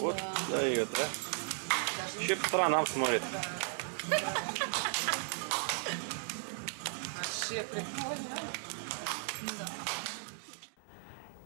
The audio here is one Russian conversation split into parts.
Вот дает, да? Вообще по сторонам смотрит. Вообще прикольно.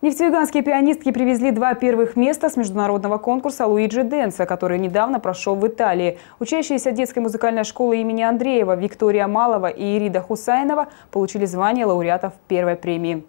Нефтеюганские пианистки привезли два первых места с международного конкурса «Луиджи Дэнса», который недавно прошел в Италии. Учащиеся детской музыкальной школы имени Андреева Виктория Малова и Ирида Хусайнова получили звание лауреатов первой премии.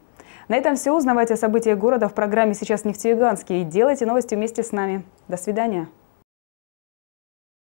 На этом все. Узнавайте о событиях города в программе «Сейчас Нефтеюганский» и делайте новости вместе с нами. До свидания.